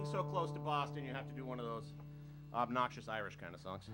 being so close to Boston, you have to do one of those obnoxious Irish kind of songs.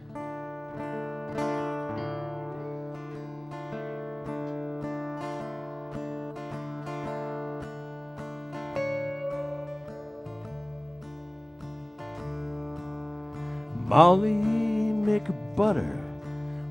Molly McButter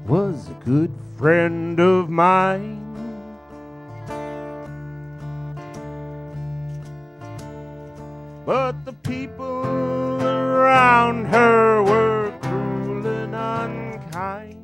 was a good friend of mine. But the people around her were cruel and unkind.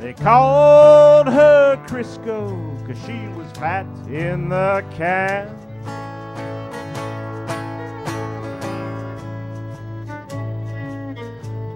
They called her Crisco because she was fat in the can.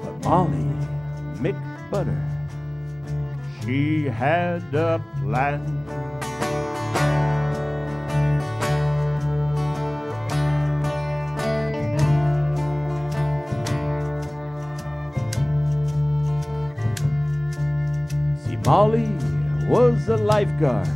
But Molly McButter, she had a plan. See, Molly was a lifeguard.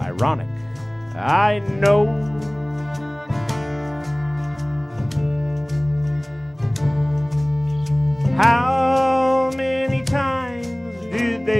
Ironic, I know.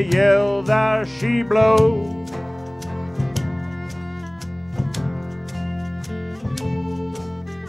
They yell, There she blows?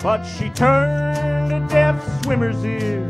But she turned a deaf swimmer's ear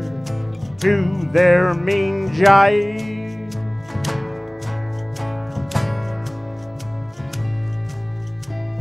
to their mean jive.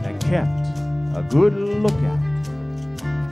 And kept a good lookout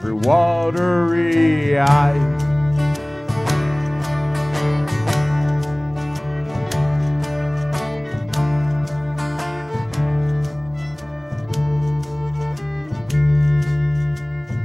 through watery eyes.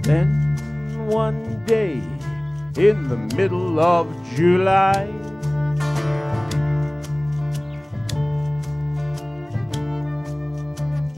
Then one day in the middle of July,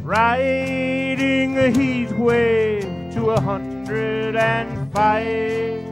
riding a heat wave to a hundred and five.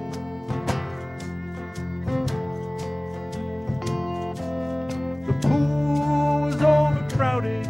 The pool was overcrowded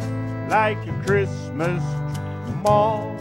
like a Christmas mall.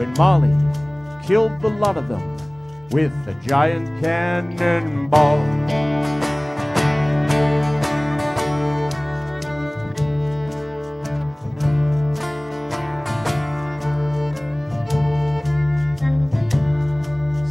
When Molly killed the lot of them with a giant cannonball.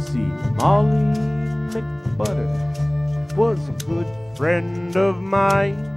See, Molly McButter was a good friend of mine.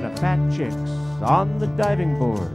When a fat chick's on the diving board,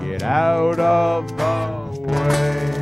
get out of the way.